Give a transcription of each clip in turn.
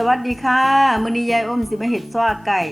สวัสดีค่ะมื้อนี้ยายอ้มสิมาเฮ็ดซ้อไก่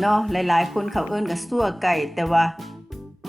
เนาะหลายๆ คนเขาเอิ้นกับซั่วไก่ แต่ว่า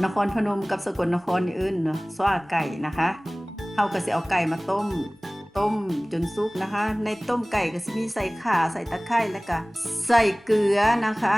นครพนมกับสกลนครนี่เอิ้นเนาะซ้อไก่นะคะเฮาก็สิเอาไก่มาต้ม ต้มจนสุกนะคะ ในต้มไก่ก็สิมีใส่ข่าใส่ตะไคร้แล้วก็ใส่เกลือนะคะ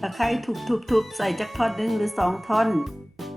ตะไคร้ทุบๆๆใส่จักทอนหนึงหรือสองท่อน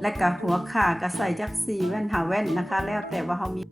และก็หัวข่าก็ใส่จักสี่แว่นหาแว่นนะคะ แล้วแต่ว่าเฮามี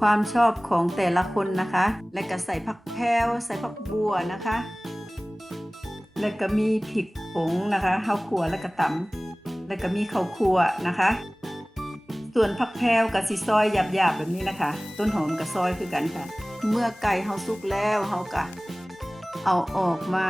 ความชอบของแต่ละคนนะคะ และก็ใส่ผักแพรวใส่ผักบัวนะคะ แล้วก็มีพริกผงนะคะข้าวคั่วแล้วก็ตำแล้วก็มีข้าวคั่วนะคะ ส่วนผักแพรวกับสีซอยหยาบๆแบบนี้นะคะ ต้นหอมกับซอยคือกันค่ะ เมื่อไก่เฮาสุกแล้วเฮาก็เอาออกมา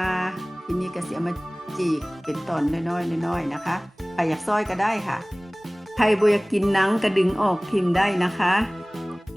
ทีนี้ก็เสียมาจีกเป็นตอนน้อยๆน้อยๆนะคะใครอยากซอยก็ได้ค่ะใครบอยากกินหนังก็ดึงออกทิมได้นะคะ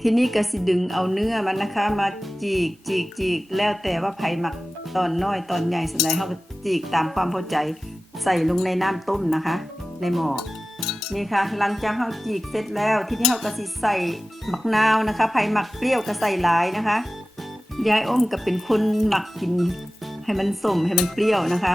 ทีนี้ก็สิดึงเอาเนื้อมันนะคะ มาจีกจีกจีกแล้วแต่ว่าไผ่หมักตอนน้อยตอนใหญ่สมัยเขาก็จีกตามความพอใจใส่ลงในน้ำต้มนะคะ ในหม้อนี่ค่ะหลังจากเขาจีกเสร็จแล้ว ทีนี้เขาก็สิใส่หมักนาวนะคะไผ่หมักเปรี้ยวก็ใส่หลายนะคะยายอ้มก็เป็นคนหมักกินให้มันสมให้มันเปรี้ยวนะคะ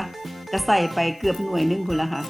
ก็ใส่ไปเกือบหน่วยหนึงคุณละค่ะ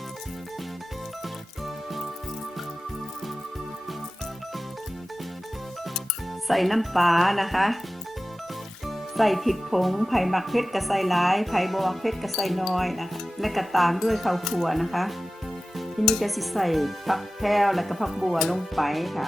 ใส่น้ำปลานะคะ ใส่พริกผงไผ่หมักเพชรกับใส่หลายไผ่บวกเพชรกับใส่น้อยนะคะ และก็ตามด้วยข้าวคั่วนะคะ ที่นี่จะสิใส่ผักแพรวและก็ผักบัวลงไปค่ะ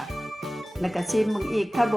แล้วก็ชิมมึงอีกถ้าโบ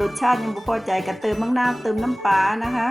รสชาติยังบ่พอใจก็เติมมะนาวเติมน้ำปลานะคะ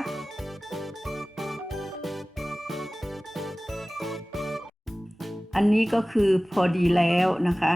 อันนี้ก็คือพอดีแล้วนะคะ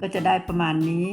ก็จะได้ประมาณนี้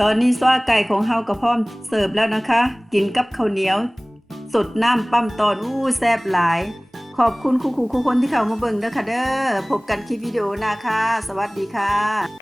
ตอนนี้ซ้าไก่ของเฮาก็พร้อมเสิร์ฟแล้วนะคะ กินกับข้าวเหนียว สดน้ำปั้มตอนอู้แซ่บหลาย ขอบคุณครูๆทุกคนที่เข้ามาเบิ่งเด้อค่ะเด้อพบกันคลิปวิดีโอหน้าค่ะ สวัสดีค่ะ